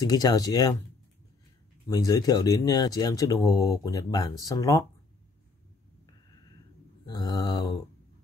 Xin kính chào chị em. Mình giới thiệu đến ờ, chị em chiếc đồng hồ của Nhật Bản Sunlock. À,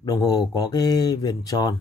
Đồng hồ có cái viền tròn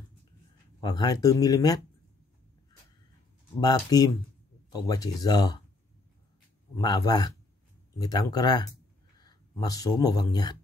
khoảng 24mm 3 kim cộng vạch chỉ giờ mạ vàng 18 carat mặt số màu vàng nhạt.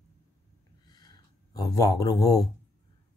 Ờ, vỏ của đồng hồ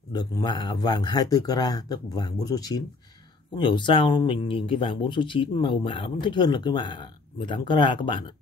được mạ vàng 24 carat tức vàng 4 số 9 không hiểu sao mình nhìn cái vàng 4 số 9 màu mạ vẫn thích hơn là cái mạ 18 carat các bạn ạ.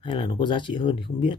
Hay là nó có giá trị hơn thì không biết.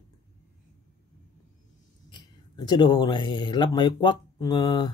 Chiếc đồng hồ này lắp máy quắc ờ,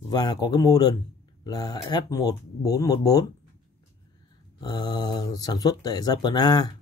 và có cái modern là S1414 uh, ờ, sản xuất tại Japan A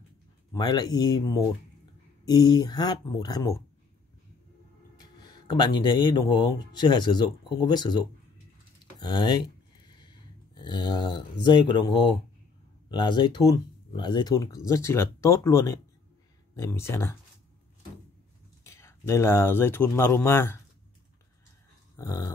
máy là i1 IH121 các bạn nhìn thấy đồng hồ không? chưa hề sử dụng không có vết sử dụng. Đấy uh, dây của đồng hồ là dây thun loại dây thun rất chi là tốt luôn ấy. Đây mình xem nào. Đây là dây thun Maruma. À,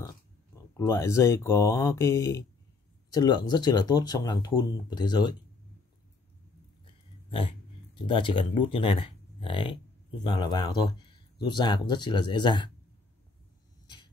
loại dây có cái chất lượng rất chi là tốt trong làng thun của thế giới. Đây chúng ta chỉ cần đút như này này. Đấy rút vào là vào thôi. Rút ra cũng rất chi là dễ dàng.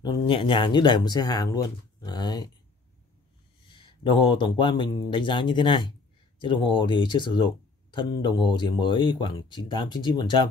Nó nhẹ nhàng như đẩy một xe hàng luôn. Đấy đồng hồ tổng quan mình đánh giá như thế này. Chiếc đồng hồ thì chưa sử dụng. Thân đồng hồ thì mới khoảng 98 99 phần trăm.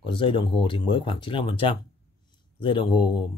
Còn dây đồng hồ thì mới khoảng 95 phần trăm. Dây đồng hồ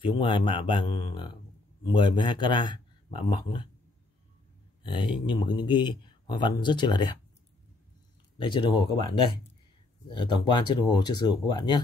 phía ngoài mạ vàng à, 10 12 carat, mạ mỏng đấy. đấy, nhưng mà những cái hoa văn rất là đẹp. Đây chiếc đồng hồ các bạn đây. Ờ, tổng quan chiếc đồng hồ chưa sử dụng các bạn nhé.